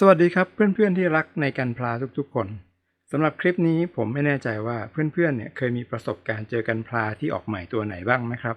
สวัสดีครับเพื่อนๆที่รักในกันพลาทุกๆคนสำหรับคลิปนี้ผมไม่แน่ใจว่าเพื่อนๆเนี่ยเคยมีประสบการณ์เจอกันพลาที่ออกใหม่ตัวไหนบ้างไหมครับ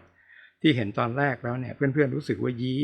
ที่เห็นตอนแรกแล้วเนี่ยเพื่อนๆรู้สึกว่ายี้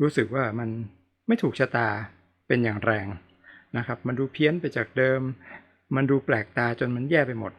รู้สึกว่ามันไม่ถูกชะตาเป็นอย่างแรงนะครับ มันดูเพี้ยนไปจากเดิม มันดูแปลกตาจนมันแย่ไปหมด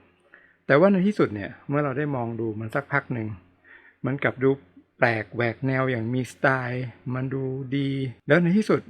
แต่ว่าในที่สุดเนี่ยเมื่อเราได้มองดูมันสักพักหนึ่งมันกลับดูแปลกแหวกแนวอย่างมีสไตล์ มันดูดี แล้วในที่สุด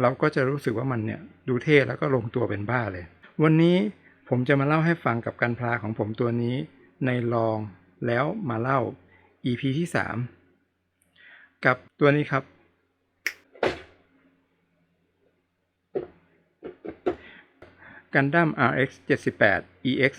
เราก็จะรู้สึกว่ามันเนี่ยดูเท่แล้วก็ลงตัวเป็นบ้าเลย วันนี้ผมจะมาเล่าให้ฟังกับการพลาของผมตัวนี้ ในลองแล้วมาเล่า EP ที่ 3 กับตัวนี้ครับ Gundam RX 78 EX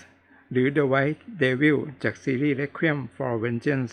หรือ The White Devil จากซีรีส์ Requiem for Vengeance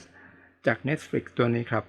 จาก Netflix ตัวนี้ครับ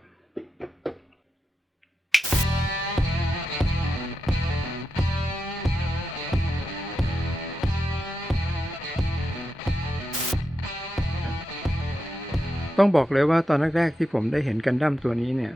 ต้องบอกเลยว่าตอนแรกๆที่ผมได้เห็นกันดั้มตัวนี้เนี่ย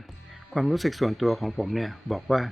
ความรู้สึกส่วนตัวของผมเนี่ยบอกว่า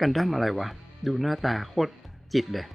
กันดั้มอะไรวะ ดูหน้าตาโคตรจิตเลย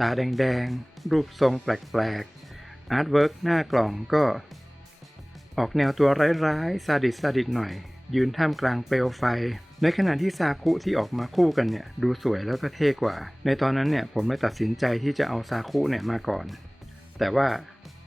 ตาแดงๆ รูปทรงแปลกๆ อาร์ตเวิร์กหน้ากล่องก็ ออกแนวตัวร้ายๆ ซาดิสซาดิสหน่อย ยืนท่ามกลางเปลวไฟ ในขณะที่ซาคุที่ออกมาคู่กันเนี่ย ดูสวยแล้วก็เท่กว่า ในตอนนั้นเนี่ยผมเลยตัดสินใจที่จะเอาซาคุเนี่ยมาก่อน แต่ว่า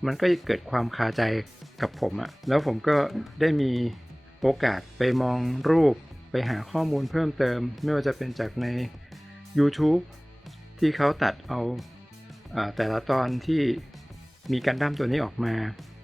มันก็เกิดความคาใจกับผมอะแล้วผมก็ได้มีโอกาสไปมองรูปไปหาข้อมูลเพิ่มเติม ไม่ว่าจะเป็นจากใน YouTube ที่เขาตัดเอาอาแต่ละตอนที่มีการดั้มตัวนี้ออกมา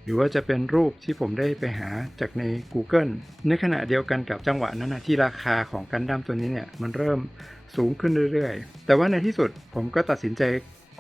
หรือว่าจะเป็นรูปที่ผมได้ไปหาจากใน Google ในขณะเดียวกันกับจังหวะนั้นนะที่ราคาของกันดั้มตัวนี้เนี่ยมันเริ่ม สูงขึ้นเรื่อยๆ แต่ว่าในที่สุดผมก็ตัดสินใจ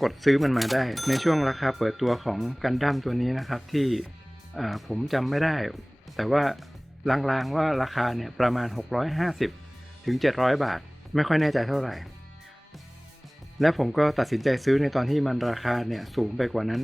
กดซื้อมันมาได้ ในช่วงราคาเปิดตัวของกันดั้มตัวนี้นะครับที่ผมจำไม่ได้ แต่ว่าลางๆว่าราคาเนี่ยประมาณ 650 ถึง 700 บาท ไม่ค่อยแน่ใจเท่าไหร่ และผมก็ตัดสินใจซื้อในตอนที่มันราคาเนี่ยสูงไปกว่านั้น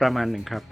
ประมาณหนึ่งครับ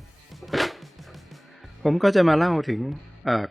ผมก็จะมาเล่าถึง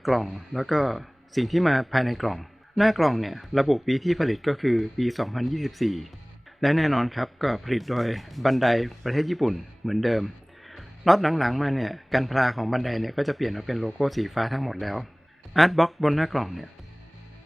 กล่องแล้วก็สิ่งที่มาภายในกล่อง หน้ากล่องเนี่ยระบุปีที่ผลิตก็คือปี 2024 และแน่นอนครับก็ผลิตโดยบันไดประเทศญี่ปุ่นเหมือนเดิมล็อตหลังๆมาเนี่ยกันพลาของบันไดเนี่ยก็จะเปลี่ยนมาเป็นโลโก้สีฟ้าทั้งหมดแล้วอาร์ตบ็อกบนหน้ากล่องเนี่ย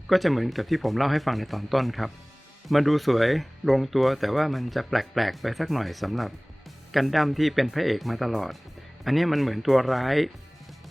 ก็จะเหมือนกับที่ผมเล่าให้ฟังในตอนต้นครับ มันดูสวยลงตัวแต่ว่ามันจะแปลกๆไปสักหน่อยสำหรับกันดั้มที่เป็นพระเอกมาตลอด อันนี้มันเหมือนตัวร้าย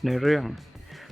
ในเรื่อง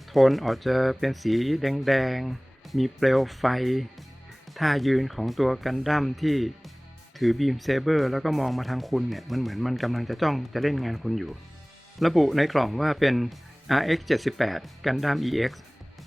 โทนออกจะเป็นสีแดงๆ มีเปลวไฟ ท่ายืนของตัวกันดั้มที่ถือบีมเซเบอร์แล้วก็มองมาทางคุณเนี่ย มันเหมือนมันกำลังจะจ้องจะเล่นงานคุณอยู่ ระบุในกล่องว่าเป็น RX 78 Gundam EX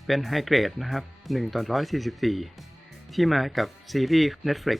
เป็นไฮเกรดนะครับ 1 ต่อ 144 ที่มากับซีรีส์ Netflix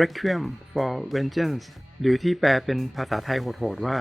Requiem for Vengeance หรือที่แปลเป็นภาษาไทยโหดๆว่า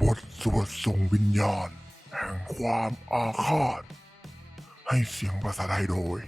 บทสวดส่งวิญญาณ แห่งความอาฆาต ให้เสียงภาษาไทยโดย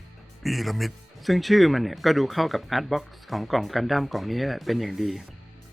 ปีละมิด ซึ่งชื่อมันเนี่ยก็ดูเข้ากับอาร์ตบ็อกซ์ของกล่องกันดั้มกล่องนี้เป็นอย่างดี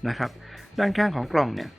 นะครับ ด้านข้างของกล่องเนี่ย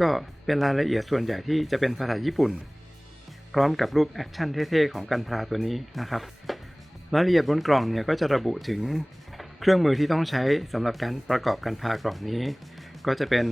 ก็เป็นรายละเอียดส่วนใหญ่ที่จะเป็นภาษาญี่ปุ่น พร้อมกับรูปแอคชั่นเท่ๆของกันพลาตัวนี้นะครับ รายละเอียดบนกล่องเนี่ยก็จะระบุถึงเครื่องมือที่ต้องใช้สำหรับการประกอบกันพลากล่องนี้ ก็จะเป็น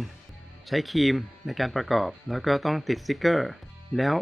ใช้ครีมในการประกอบ แล้วก็ต้องติดสติกเกอร์ แล้ว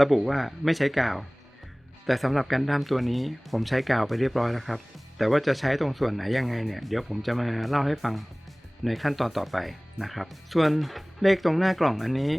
ระบุว่าไม่ใช้กาว แต่สำหรับกันดั้มตัวนี้ผมใช้กาวไปเรียบร้อยแล้วครับ แต่ว่าจะใช้ตรงส่วนไหนยังไงเนี่ยเดี๋ยวผมจะมาเล่าให้ฟังในขั้นตอนต่อไปนะครับ ส่วนเลขตรงหน้ากล่องอันนี้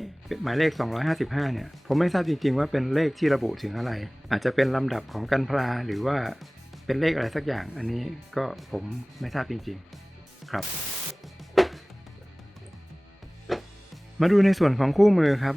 หมายเลข 255 เนี่ย ผมไม่ทราบจริง ๆ ว่าเป็นเลขที่ระบุถึงอะไร อาจจะเป็นลำดับของกันพลาหรือว่าเป็นเลขอะไรสักอย่าง อันนี้ก็ผมไม่ทราบจริง ๆ ครับ มาดูในส่วนของคู่มือครับ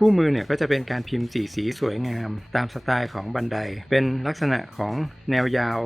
คู่มือเนี่ยก็จะเป็นการพิมพ์สีสีสวยงาม ตามสไตล์ของบันได เป็นลักษณะของแนวยาว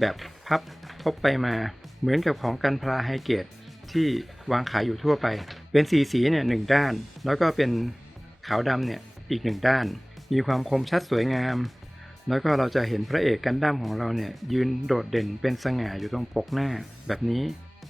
แบบพับทบไปมา เหมือนกับของกันพลาไฮเกตที่วางขายอยู่ทั่วไป เป็นสีสีเนี่ยหนึ่งด้าน แล้วก็เป็นขาวดำเนี่ยอีกหนึ่งด้าน มีความคมชัดสวยงาม แล้วก็เราจะเห็นพระเอกกันดั้มของเราเนี่ยยืนโดดเด่นเป็นสง่าอยู่ตรงปกหน้าแบบนี้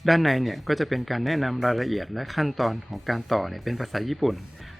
ด้านในเนี่ยก็จะเป็นการแนะนำรายละเอียดและขั้นตอนของการต่อเนี่ยเป็นภาษาญี่ปุ่น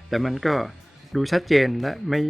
แต่มันก็ดูชัดเจนและไม่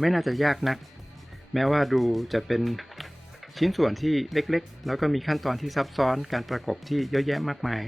ไม่น่าจะยากนัก แม้ว่าดูจะเป็นชิ้นส่วนที่เล็กๆ แล้วก็มีขั้นตอนที่ซับซ้อนการประกบที่เยอะแยะมากมาย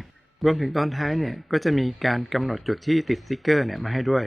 รวมถึงตอนท้ายเนี่ยก็จะมีการกำหนดจุดที่ติดสติกเกอร์เนี่ยมาให้ด้วย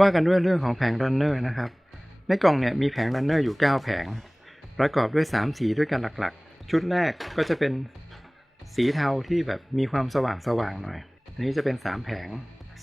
ว่ากันด้วยเรื่องของแผงรันเนอร์นะครับในกล่องเนี่ยมีแผงรันเนอร์อยู่ 9 แผง ประกอบด้วย 3 สีด้วยกันหลักๆ ชุดแรกก็จะเป็นสีเทาที่แบบมีความสว่างสว่างๆหน่อย อันนี้จะเป็น 3 แผง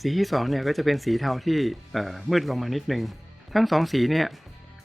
สีที่2เนี่ยก็จะเป็นสีเทาที่มืดลงมานิดนึง ทั้ง 2 สีเนี่ย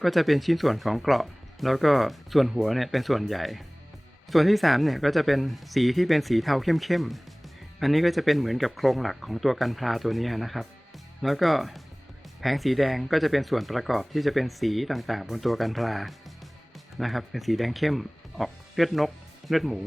ก็จะเป็นชิ้นส่วนของเกราะ แล้วก็ส่วนหัวเนี่ยเป็นส่วนใหญ่ ส่วนที่3เนี่ยก็จะเป็นสีที่เป็นสีเทาเข้มๆ อันนี้ก็จะเป็นเหมือนกับโครงหลักของตัวกันพลาตัวนี้นะครับ แล้วก็แผงสีแดงก็จะเป็นส่วนประกอบที่จะเป็นสีต่างๆ บนตัวกันพลานะครับ เป็นสีแดงเข้ม ลือดนก เลือดหมู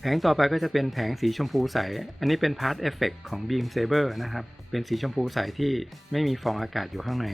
แผงต่อไปก็จะเป็นแผงสีชมพูใส อันนี้เป็นพาร์ทเอฟเฟกของ Beam Saber นะครับ เป็นสีชมพูใสที่ไม่มีฟองอากาศอยู่ข้างใน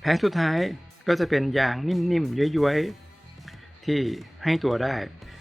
แผงสุดท้ายก็จะเป็นยางนิ่มๆย้วยๆที่ให้ตัวได้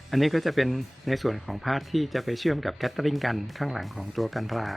อันนี้ก็จะเป็นในส่วนของพาร์ทที่จะไปเชื่อมกับแกตเตอริงกันข้างหลังของตัวกันพลา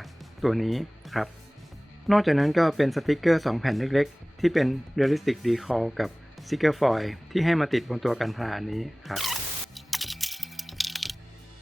ตัวนี้ครับ นอกจากนั้นก็เป็นสติกเกอร์ 2 แผ่นเล็กๆ ที่เป็น Realistic Decal กับ s t i c k e r Foil ที่ให้มาติดบนตัวกันพลานี้ครับ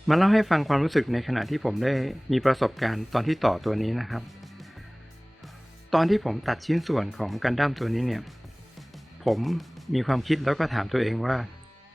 มาเล่าให้ฟังความรู้สึกในขณะที่ผมได้มีประสบการณ์ตอนที่ต่อตัวนี้นะครับ ตอนที่ผมตัดชิ้นส่วนของกันดั้มตัวนี้เนี่ย ผมมีความคิดแล้วก็ถามตัวเองว่า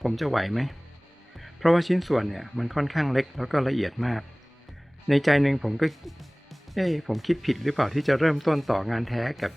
ผมจะไหวไหม เพราะว่าชิ้นส่วนเนี่ยมันค่อนข้างเล็กแล้วก็ละเอียดมาก ในใจหนึ่งผมก็เอ้ผมคิดผิดหรือเปล่าที่จะเริ่มต้นต่องานแท้กับ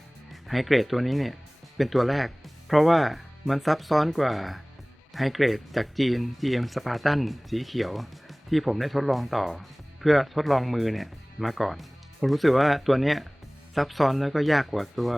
ไฮเกรดตัวนี้เนี่ยเป็นตัวแรก เพราะว่ามันซับซ้อนกว่าไฮเกรดจากจีน GM Spartan สีเขียว ที่ผมได้ทดลองต่อ เพื่อทดลองมือเนี่ยมาก่อน ผมรู้สึกว่าตัวเนี้ยซับซ้อนแล้วก็ยากกว่าตัว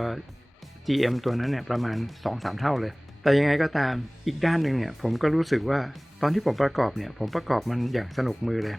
GM ตัวนั้นเนี่ยประมาณ 2-3 เท่าเลย แต่ยังไงก็ตามอีกด้านหนึ่งเนี่ยผมก็รู้สึกว่าตอนที่ผมประกอบเนี่ยผมประกอบมันอย่างสนุกมือเลย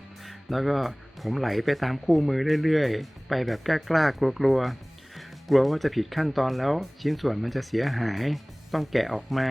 แล้วก็ผมไหลไปตามคู่มือเรื่อยๆ ไปแบบกล้าๆกลัวๆกลัวว่าจะผิดขั้นตอนแล้วชิ้นส่วนมันจะเสียหาย ต้องแกะออกมา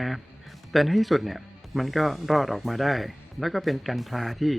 แต่ในที่สุดเนี่ยมันก็รอดออกมาได้ แล้วก็เป็นกันพลาที่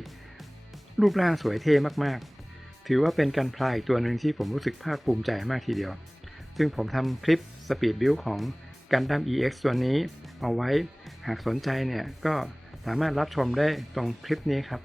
รูปร่างสวยเท่มากๆ ถือว่าเป็นกันพลาอีกตัวหนึ่งที่ผมรู้สึกภาคภูมิใจมากทีเดียว ซึ่งผมทำคลิปสปีดบิ d ของกันดั้ม EX ตัวนี้เอาไว้หากสนใจเนี่ยก็สามารถรับชมได้ตรงคลิปนี้ครับ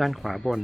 ด้านขวาบน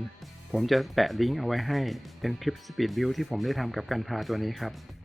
ผมจะแปะลิงก์เอาไว้ให้เป็นคลิปสปีดบิ d ที่ผมได้ทำกับกันพลาตัวนี้ครับ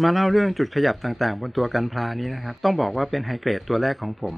มาเล่าเรื่องจุดขยับต่างๆ บนตัวกันพลานี้นะครับ ต้องบอกว่าเป็นไฮเกรดตัวแรกของผม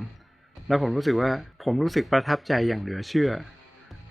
แล้วผมรู้สึกว่าผมรู้สึกประทับใจอย่างเหลือเชื่อ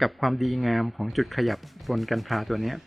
กับความดีงามของจุดขยับบนกันพลาตัวเนี้ย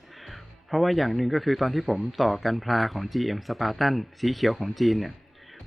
เพราะว่าอย่างหนึ่งก็คือตอนที่ผมต่อกันพลาของ GM Spartan สีเขียวของจีนเนี่ย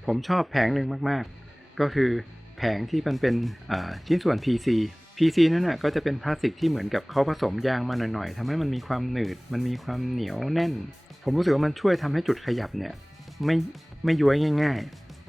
ผมชอบแผงหนึ่งมากๆ ก็คือแผงที่มันเป็นชิ้นส่วน PC PC นั่นน่ะก็จะเป็นพลาสติกที่เหมือนกับเขาผสมยางมาหน่อยๆทำให้มันมีความหนืด มันมีความเหนียวแน่น ผมรู้สึกว่ามันช่วยทำให้จุดขยับเนี่ยไม่ไม่ย้วยง่าย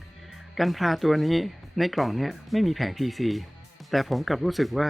ๆ กันพลาตัวนี้ในกล่องเนี่ยไม่มีแผง PC แต่ผมกลับรู้สึกว่า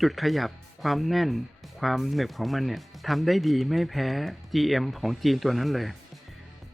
จุดขยับความแน่นความหนึบของมันเนี่ยทำได้ดีไม่แพ้ GM ของจีนตัวนั้นเลย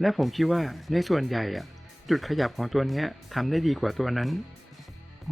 และผมคิดว่าในส่วนใหญ่อะจุดขยับของตัวนี้ทำได้ดีกว่าตัวนั้น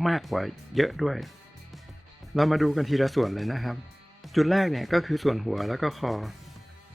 มากกว่าเยอะด้วย เรามาดูกันทีละส่วนเลยนะครับ จุดแรกเนี่ยก็คือส่วนหัวแล้วก็คอ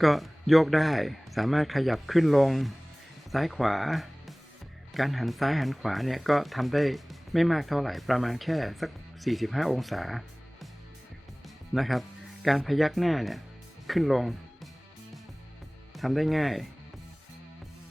ก็โยกได้สามารถขยับขึ้นลง ซ้ายขวา การหันซ้ายหันขวาเนี่ยก็ทำได้ไม่มากเท่าไหร่ประมาณแค่สัก 45 องศานะครับ การพยักหน้าเนี่ยขึ้นลงทำได้ง่าย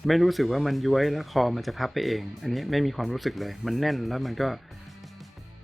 ไม่รู้สึกว่ามันย้วยแล้วคอมันจะพับไปเอง อันนี้ไม่มีความรู้สึกเลย มันแน่นแล้วมันก็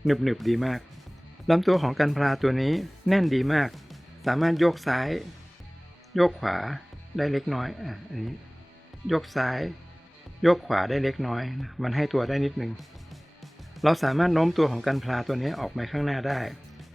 หนึบหนึบดีมากลำตัวของกันพลาตัวนี้แน่นดีมาก สามารถโยกซ้าย โยกขวาได้เล็กน้อยอะอันนี้โยกซ้าย โยกขวาได้เล็กน้อยนะมันให้ตัวได้นิดนึง เราสามารถโน้มตัวของกันพลาตัวนี้ออกมาข้างหน้าได้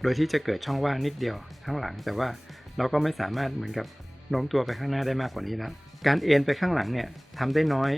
โดยที่จะเกิดช่องว่างนิดเดียวข้งหลัง แต่ว่าเราก็ไม่สามารถเหมือนกับโน้มตัวไปข้างหน้าได้มากกว่านี้แล้วการเอ็นไปข้างหลังเนี่ยทำได้น้อย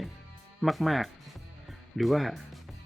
มาก ๆ หรือว่า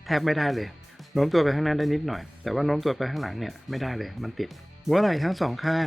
แทบไม่ได้เลยโน้มตัวไปข้างหน้าได้นิดหน่อย แต่ว่าโน้มตัวไปข้างหลังเนี่ยไม่ได้เลย มันติด หัวไหล่ทั้งสองข้าง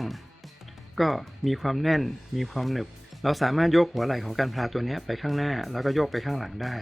ก็มีความแน่นมีความหนึบ เราสามารถยกหัวไหล่ของการพลาตัวนี้ไปข้างหน้า แล้วก็โยกไปข้างหลังได้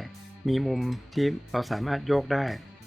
มีมุมที่เราสามารถโยกได้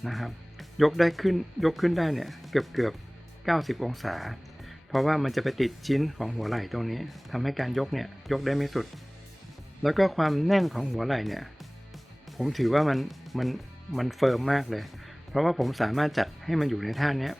นะครับ ยกได้ขึ้นยกขึ้นได้เนี่ยเกือบเกือบ 90 องศา เพราะว่ามันจะไปติดชิ้นของหัวไหล่ตรงนี้ทำให้การยกเนี่ยยกได้ไม่สุด แล้วก็ความแน่นของหัวไหล่เนี่ยผมถือว่ามันมันมันเฟิร์มมากเลย เพราะว่าผมสามารถจัดให้มันอยู่ในท่านี้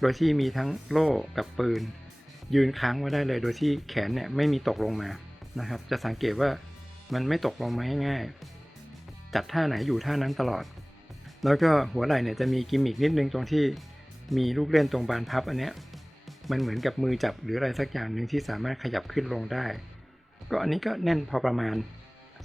โดยที่มีทั้งโล่กับปืน ยืนค้างไว้ได้เลย โดยที่แขนเนี่ยไม่มีตกลงมานะครับ จะสังเกตว่ามันไม่ตกลงมาง่ายๆจัดท่าไหนอยู่ท่านั้นตลอด แล้วก็หัวไหล่เนี่ยจะมีกิมมิกนิดนึงตรงที่มีลูกเล่นตรงบานพับอันเนี้ยมันเหมือนกับมือจับหรืออะไรสักอย่างหนึ่งที่สามารถขยับขึ้นลงได้ ก็อันนี้ก็แน่นพอประมาณ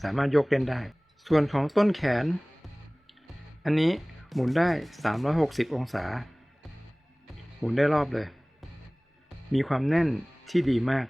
สามารถยกเล่นได้ ส่วนของต้นแขน อันนี้หมุนได้ 360 องศา หมุนได้รอบเลย มีความแน่นที่ดีมาก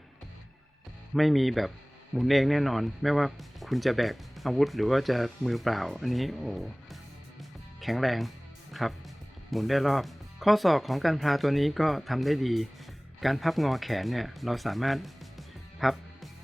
ไม่มีแบบหมุนเองแน่นอน ไม่ว่าคุณจะแบกอาวุธหรือว่าจะมือเปล่า อันนี้โอ้แข็งแรงครับ หมุนได้รอบ ข้อศอกของการพลาตัวนี้ก็ทำได้ดี การพับงอแขนเนี่ยเราสามารถพับ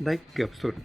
ได้เกือบสุด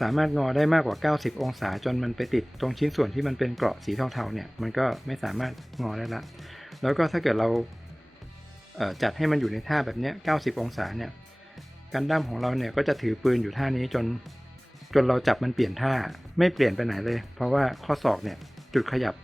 สามารถงอได้มากกว่า 90 องศาจนมันไปติดตรงชิ้นส่วนที่มันเป็นเกราะสีเทาๆเนี่ยมันก็ไม่สามารถงอได้ละ แล้วก็ถ้าเกิดเรา จัดให้มันอยู่ในท่าแบบนี้90 องศาเนี่ยกันดั้มของเราเนี่ยก็จะถือปืนอยู่ท่านี้จนจนเราจับมันเปลี่ยนท่าไม่เปลี่ยนไปไหนเลย เพราะว่าข้อศอกเนี่ยจุดขยับ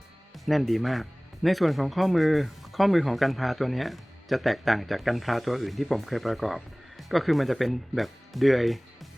แน่นดีมาก ในส่วนของข้อมือข้อมือของกันพลาตัวนี้จะแตกต่างจากกันพลาตัวอื่นที่ผมเคยประกอบ ก็คือมันจะเป็นแบบเดือย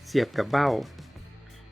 เสียบกับเบ้า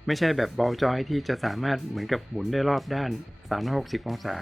ไม่ใช่แบบบอลจอยที่จะสามารถเหมือนกับหมุนได้รอบด้าน 360 องศา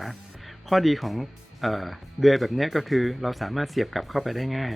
ข้อดีของ เออเดือยแบบนี้ก็คือเราสามารถเสียบกลับเข้าไปได้ง่าย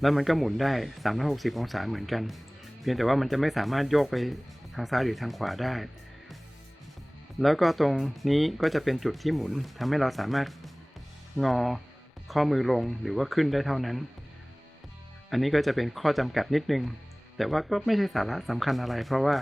แล้วมันก็หมุนได้ 360 องศาเหมือนกัน เพียงแต่ว่ามันจะไม่สามารถโยกไปทางซ้ายหรือทางขวาได้ แล้วก็ตรงนี้ก็จะเป็นจุดที่หมุนทำให้เราสามารถงอข้อมือลงหรือว่าขึ้นได้เท่านั้น อันนี้ก็จะเป็นข้อจำกัดนิดนึง แต่ว่าก็ไม่ใช่สาระสำคัญอะไร เพราะว่า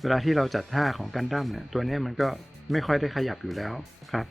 เวลาที่เราจัดท่าของกันดั้มเนี่ยตัวนี้มันก็ไม่ค่อยได้ขยับอยู่แล้วครับ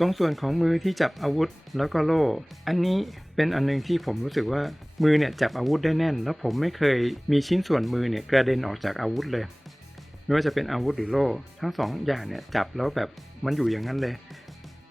ตรงส่วนของมือที่จับอาวุธแล้วก็โล่ อันนี้เป็นอันหนึงที่ผมรู้สึกว่ามือเนี่ยจับอาวุธได้แน่น แล้วผมไม่เคยมีชิ้นส่วนมือเนี่ยกระเด็นออกจากอาวุธเลย ไม่ว่าจะเป็นอาวุธหรือโล่ ทั้งสองอย่างเนี่ยจับแล้วแบบมันอยู่อย่างนั้นเลย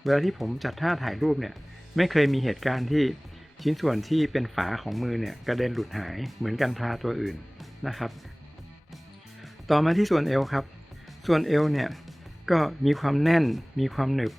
เวลาที่ผมจัดท่าถ่ายรูปเนี่ยไม่เคยมีเหตุการณ์ที่ชิ้นส่วนที่เป็นฝาของมือเนี่ยกระเด็นหลุดหายเหมือนกันพลาตัวอื่นนะครับ ต่อมาที่ส่วนเอวครับ ส่วนเอวเนี่ยก็มีความแน่นมีความหนึบ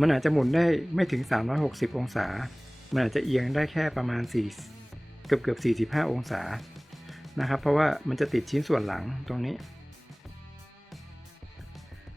มันอาจจะหมุนได้ไม่ถึง 360 องศา มันอาจจะเอียงได้แค่ประมาณ 4 เกือบเกือบ45 องศา นะครับ เพราะว่ามันจะติดชิ้นส่วนหลังตรงนี้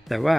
แต่ว่า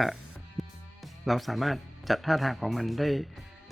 เราสามารถจัดท่าทางของมันได้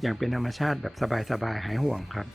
อย่างเป็นธรรมชาติแบบสบายๆ หายห่วงครับ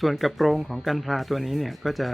ส่วนกระโปรงของกันพลาตัวนี้เนี่ยก็จะ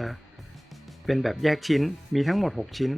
เป็นแบบแยกชิ้น มีทั้งหมด 6 ชิ้น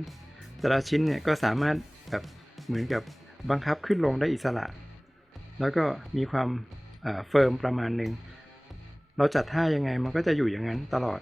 แต่ละชิ้นเนี่ยก็สามารถแบบเหมือนกับ บังคับขึ้นลงได้อิสระ แล้วก็มีความเฟิร์มประมาณหนึ่ง เราจัดท่ายังไงมันก็จะอยู่อย่างนั้นตลอด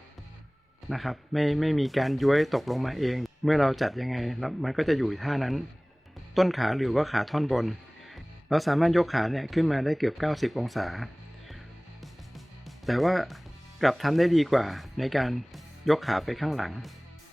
นะครับ ไม่ไม่มีการย้วยตกลงมาเอง เมื่อเราจัดยังไงแล้วมันก็จะอยู่ท่านั้น ต้นขาหรือว่าขาท่อนบน เราสามารถยกขาเนี่ยขึ้นมาได้เกือบ 90 องศา แต่ว่ากลับทำได้ดีกว่าในการยกขาไปข้างหลัง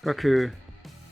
ก็คือ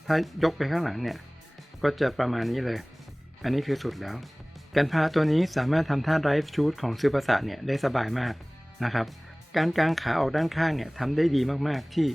ถ้ายกไปข้างหลังเนี่ยก็จะประมาณนี้เลย อันนี้คือสุดแล้วการพาตัวนี้สามารถทำท่า drive shoot ของซือประสาทเนี่ยได้สบายมากนะครับ การกางขาออกด้านข้างเนี่ยทำได้ดีมากๆที่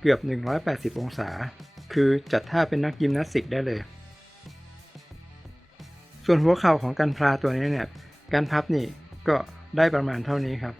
เกือบ 180 องศา คือจัดท่าเป็นนักยิมนาสติกได้เลย ส่วนหัวเข่าของการพลาตัวนี้เนี่ยการพับนี่ก็ได้ประมาณเท่านี้ครับ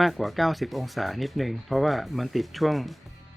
มากกว่า 90 องศานิดนึง เพราะว่ามันติดช่วง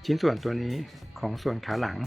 ชิ้นส่วนตัวนี้ของส่วนขาหลัง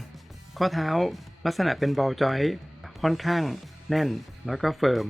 ข้อเท้าลักษณะเป็นบอลจอยค่อนข้าง แน่นแล้วก็เฟิร์ม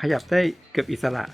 ขยับได้เกือบอิสระ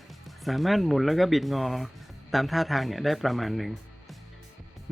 สามารถหมุนแล้วก็บิดงอตามท่าทางเนี่ยได้ประมาณหนึ่ง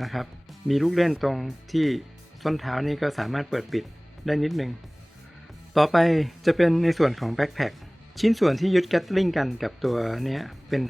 นะครับ มีลูกเล่นตรงที่ส้นเท้านี่ก็สามารถเปิดปิดได้นิดนึง ต่อไปจะเป็นในส่วนของแบ็คแพคชิ้นส่วนที่ยึดแกตลิงกันกับตัวเนี้ยเป็น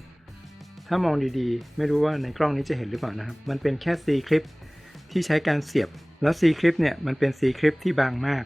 ถ้ามองดีๆ ไม่รู้ว่าในกล้องนี้จะเห็นหรือเปล่านะครับ มันเป็นแค่ C คลิปที่ใช้การเสียบ แล้ว C คลิปเนี่ยมันเป็น C คลิปที่บางมาก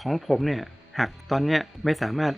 ของผมเนี่ย หักตอนเนี้ยไม่สามารถ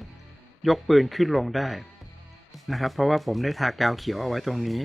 ยกปืนขึ้นลงได้นะครับ เพราะว่าผมได้ทากาวเขียวเอาไว้ตรงนี้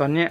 ตอนเนี้ย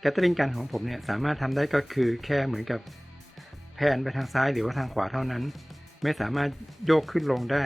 แกตลิงกันของผมเนี่ยสามารถทำได้ก็คือแค่เหมือนกับแพนไปทางซ้ายหรือว่าทางขวาเท่านั้น ไม่สามารถโยกขึ้นลงได้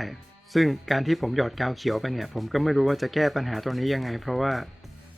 ซึ่งการที่ผมหยอดกาวเขียวไปเนี่ย ผมก็ไม่รู้ว่าจะแก้ปัญหาตรงนี้ยังไง เพราะว่า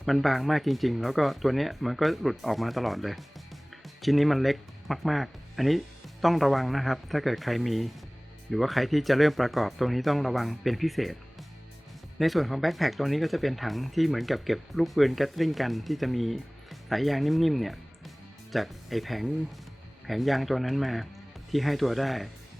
มันบางมากจริง ๆ แล้วก็ตัวเนี้ยมันก็หลุดออกมาตลอดเลย ชิ้นนี้มันเล็กมาก ๆ อันนี้ต้องระวังนะครับ ถ้าเกิดใครมี รือว่าใครที่จะเริ่มประกอบตรงนี้ต้องระวังเป็นพิเศษ ในส่วนของแบ็คแพคตัวนี้ก็จะเป็นถังที่เหมือนกับเก็บลูกปืนแกตลิงกัน ที่จะมีสายยางนิ่มๆเนี่ยจากไอแผงแผงยางตัวนั้นมาที่ให้ตัวได้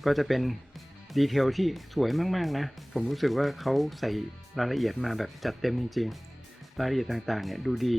ก็จะเป็นดีเทลที่สวยมากๆนะ ผมรู้สึกว่าเขาใส่รายละเอียดมาแบบจัดเต็มจริง ๆ รายละเอียดต่างๆเนี่ยดูดี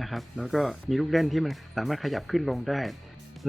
นะครับ แล้วก็มีลูกเล่นที่มันสามารถขยับขึ้นลงได้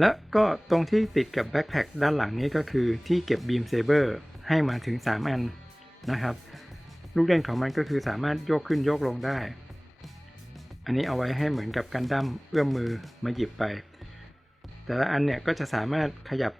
และก็ตรงที่ติดกับแบ็คแพคด้านหลังนี้ก็คือที่เก็บบีมเซเบอร์ให้มาถึง 3 อันนะครับ ลูกเล่นของมันก็คือสามารถโยกขึ้นโยกลงได้ อันนี้เอาไว้ให้เหมือนกับกันดั้มเอื้อมมือมาหยิบไป แต่ละอันเนี่ยก็จะสามารถขยับ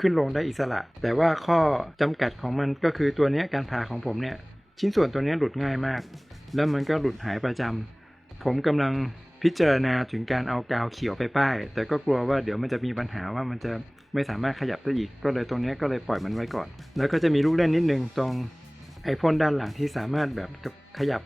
ขึ้นลงได้อิสระ แต่ว่าข้อจำกัดของมันก็คือตัวนี้การพาของผมเนี่ยชิ้นส่วนตัวนี้หลุดง่ายมาก แล้วมันก็หลุดหายประจำผมกำลัง พิจารณาถึงการเอากาวเขียวไปป้าย แต่ก็กลัวว่าเดี๋ยวมันจะมีปัญหาว่ามันจะไม่สามารถขยับได้อีก ก็เลยตรงนี้ก็เลยปล่อยมันไว้ก่อน แล้วก็จะมีลูกเล่นนิดนึงตรงไอพ่นด้านหลังที่สามารถแบบขยับ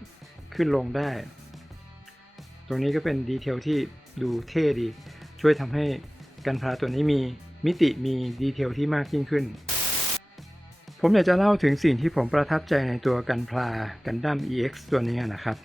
ขึ้นลงได้ ตรงนี้ก็เป็นดีเทลที่ดูเท่ดี ช่วยทำให้กันพลาตัวนี้มีมิติมีดีเทลที่มากยิ่งขึ้น ผมอยากจะเล่าถึงสิ่งที่ผมประทับใจในตัวกันพลากันดั้ม EX ตัวนี้นะครับ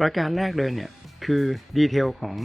ประการแรกเลยเนี่ยคือดีเทลของ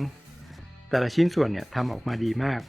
แต่ละชิ้นส่วนเนี่ยทำออกมาดีมาก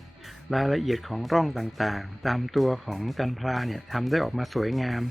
รายละเอียดของร่องต่างๆ ตามตัวของกันพลาเนี่ยทำได้ออกมาสวยงาม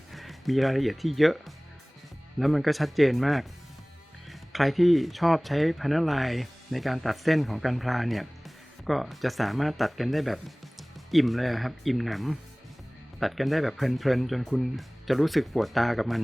มีรายละเอียดที่เยอะ แล้วมันก็ชัดเจนมาก ใครที่ชอบใช้พันธลายในการตัดเส้นของกันพลาเนี่ยก็จะสามารถตัดกันได้แบบอิ่มเลยครับ อิ่มหนำตัดกันได้แบบเพลินๆจนคุณจะรู้สึกปวดตากับมัน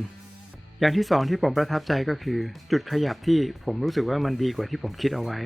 อย่างที่สองที่ผมประทับใจก็คือ จุดขยับที่ผมรู้สึกว่ามันดีกว่าที่ผมคิดเอาไว้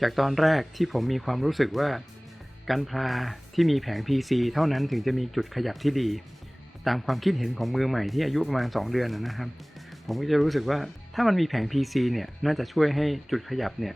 จากตอนแรกที่ผมมีความรู้สึกว่ากันพลาที่มีแผง PC เท่านั้นถึงจะมีจุดขยับที่ดี ตามความคิดเห็นของมือใหม่ที่อายุประมาณ 2 เดือนนะนะครับ ผมก็จะรู้สึกว่าถ้ามันมีแผง PC เนี่ยน่าจะช่วยให้จุดขยับเนี่ย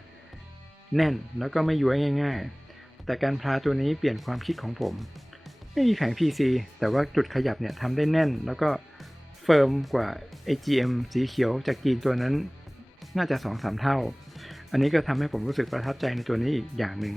แน่นแล้วก็ไม่ย้วยง่าย ๆ แต่การพลาตัวนี้เปลี่ยนความคิดของผม ไม่มีแผง PC แต่ว่าจุดขยับเนี่ยทำได้แน่น แล้วก็ เฟิร์มกว่า AGM สีเขียวจากจีนตัวนั้น น่าจะ 2-3 เท่า อันนี้ก็ทำให้ผมรู้สึกประทับใจในตัวนี้อีกอย่างหนึ่ง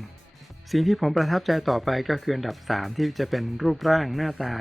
สิ่งที่ผมประทับใจต่อไปก็คืออันดับ 3 ที่จะเป็นรูปร่างหน้าตา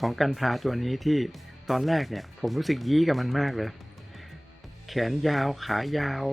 ของกันพลาตัวนี้ที่ตอนแรกเนี่ยผมรู้สึกยี้กับมันมากเลย แขนยาวขายาว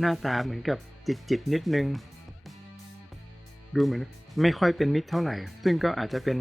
หน้าตาเหมือนกับจิตจิตนิดนึง ดูเหมือนไม่ค่อยเป็นมิตรเท่าไหร่ ซึ่งก็อาจจะเป็น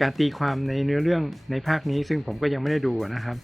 การตีความในเนื้อเรื่องในภาคนี้ซึ่งผมก็ยังไม่ได้ดูนะครับ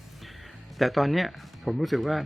แต่ตอนเนี้ยผมรู้สึกว่า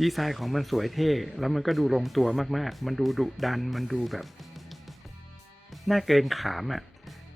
ดีไซน์ของมันสวยเท่ แล้วมันก็ดูลงตัวมากๆ มันดูดุดันมันดูแบบน่าเกรงขามอะ่ะ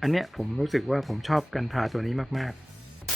อันเนี้ยผมรู้สึกว่าผมชอบกันพลาตัวนี้มาก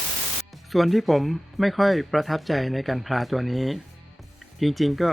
ๆ ส่วนที่ผมไม่ค่อยประทับใจในกันพลาตัวนี้ จริงๆก็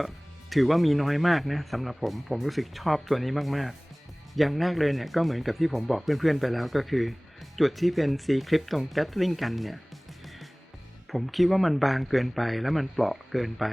ถือว่ามีน้อยมากนะสำหรับผมผมรู้สึกชอบตัวนี้มากๆ อย่างแรกเลยเนี่ยก็เหมือนกับที่ผมบอกเพื่อนๆไปแล้วก็คือ จุดที่เป็นซีคลิปตรงแกตลิงกันเนี่ย ผมคิดว่ามันบางเกินไปแล้วมันเปราะเกินไป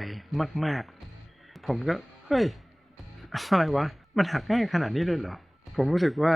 มาก ๆ ผมก็ เฮ้ย อะไรวะ มันหักง่ายขนาดนี้เลยเหรอ ผมรู้สึกว่า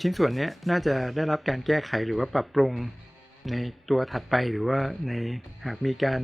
ชิ้นส่วนนี้น่าจะได้รับการแก้ไขหรือว่าปรับปรุงในตัวถัดไปหรือว่าในหากมีการ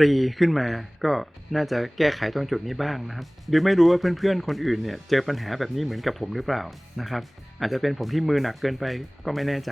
รีขึ้นมา ก็น่าจะแก้ไขตรงจุดนี้บ้างนะครับ หรือไม่รู้ว่าเพื่อนๆ คนอื่นเนี่ยเจอปัญหาแบบนี้เหมือนกับผมหรือเปล่านะครับ อาจจะเป็นผมที่มือหนักเกินไปก็ไม่แน่ใจ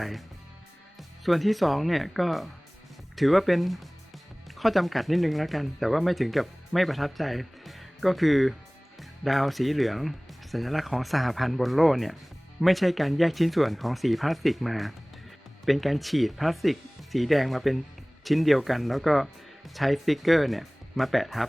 ส่วนที่สองเนี่ยก็ถือว่าเป็นข้อจำกัดนิดนึงแล้วกัน แต่ว่าไม่ถึงกับไม่ประทับใจ ก็คือดาวสีเหลือง สัญลักษณ์ของสหพันธ์บนโลกเนี่ยไม่ใช่การแยกชิ้นส่วนของสีพลาสติกมา เป็นการฉีดพลาสติก สีแดงมาเป็นชิ้นเดียวกัน แล้วก็ ใช้สติกเกอร์เนี่ยมาแปะทับ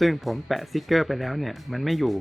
ซึ่งผมแปะสติกเกอร์ไปแล้วเนี่ยมันไม่อยู่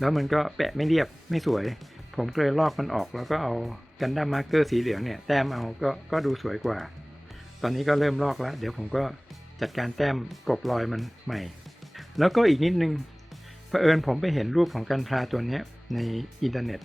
แล้วมันก็แปะไม่เรียบไม่สวย ผมก็เลยลอกมันออก แล้วก็เอากันดั้มมาร์กเกอร์สีเหลืองเนี่ยแต้มเอาก็ก็ดูสวยกว่า ตอนนี้ก็เริ่มลอกแล้ว เดี๋ยวผมก็จัดการแต้มกบรอยมันใหม่ แล้วก็อีกนิดนึงเผอิญผมไปเห็นรูปของกันพลาตัวนี้ในอินเทอร์เน็ต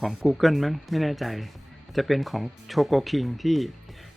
ของ Google มั้งไม่แน่ใจ จะเป็นของโชโกคิงที่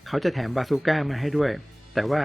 เขาจะแถมบาซูก้ามาให้ด้วย แต่ว่า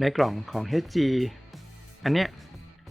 ในกล่องของ HG อันเนี้ย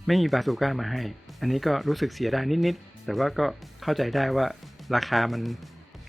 ไม่มีบาซูก้ามาให้ อันนี้ก็รู้สึกเสียดายนิดๆ แต่ว่าก็เข้าใจได้ว่าราคามัน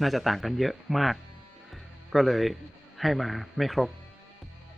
น่าจะต่างกันเยอะมาก ก็เลยให้มาไม่ครบ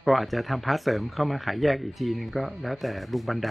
ก็อาจจะทำพาร์ทเสริมเข้ามาขายแยกอีกทีนึงก็แล้วแต่ลุงบันได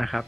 นะครับ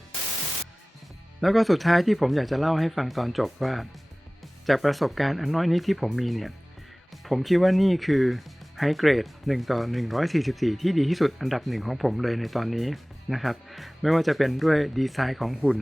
แล้วก็สุดท้ายที่ผมอยากจะเล่าให้ฟังตอนจบว่า จากประสบการณ์อันน้อยนิดที่ผมมีเนี่ย ผมคิดว่านี่คือ ไฮเกรด 1 ต่อ 144 ที่ดีที่สุดอันดับหนึ่งของผมเลยในตอนนี้นะครับ ไม่ว่าจะเป็นด้วยดีไซน์ของหุ่น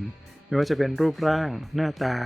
ไม่ว่าจะเป็นรูปร่าง หน้าตา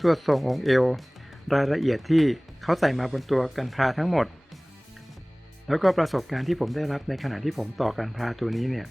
สวดทรงองค์เอว รายละเอียดที่เขาใส่มาบนตัวกันพราทั้งหมด แล้วก็ประสบการณ์ที่ผมได้รับในขณะที่ผมต่อกันพราตัวนี้เนี่ย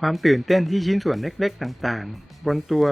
ความตื่นเต้นที่ชิ้นส่วนเล็กๆ ต่างๆ บนตัว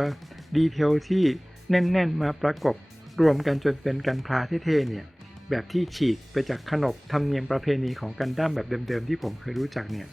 ดีเทลที่แน่น ๆ มาประกบรวมกันจนเป็นกันพราเท่ๆเนี่ย แบบที่ฉีกไปจากขนบธรรมเนียมประเพณีของกันดั้มแบบเดิมๆที่ผมเคยรู้จักเนี่ย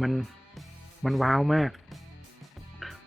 มันมันว้าวมาก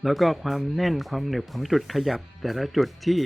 แล้วก็ความแน่นความหนึบของจุดขยับ แต่ละจุดที่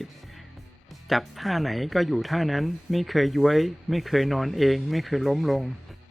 จับท่าไหนก็อยู่ท่านั้นไม่เคยย้วย ไม่เคยนอนเอง ไม่เคยล้มลง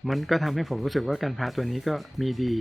มันก็ทำให้ผมรู้สึกว่าการพาตัวนี้ก็มีดี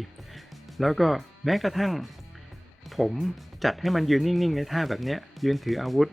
แล้วก็แม้กระทั่ง ผมจัดให้มันยืนนิ่งๆ ในท่าแบบนี้ยืนถืออาวุธ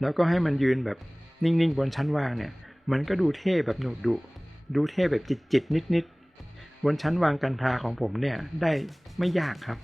แล้วก็ให้มันยืนแบบ นิ่งๆบนชั้นวางเนี่ย มันก็ดูเท่แบบหนุดุ ดูเท่แบบจิตๆนิดๆบนชั้นวางกันพาของผมเนี่ยได้ไม่ยากครับ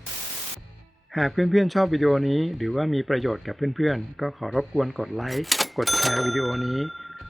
หากเพื่อนๆชอบวิดีโอนี้ หรือว่ามีประโยชน์กับเพื่อนๆ ก็ขอรบกวนกดไลค์กดแชร์วิดีโอนี้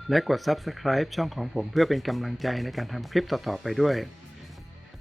และกด Subscribe ช่องของผมเพื่อเป็นกำลังใจในการทำคลิปต่อๆไปด้วย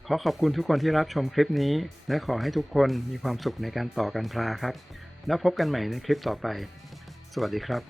ขอขอบคุณทุกคนที่รับชมคลิปนี้ และขอให้ทุกคนมีความสุขในการต่อกันพลาครับ แล้วพบกันใหม่ในคลิปต่อไป สวัสดีครับ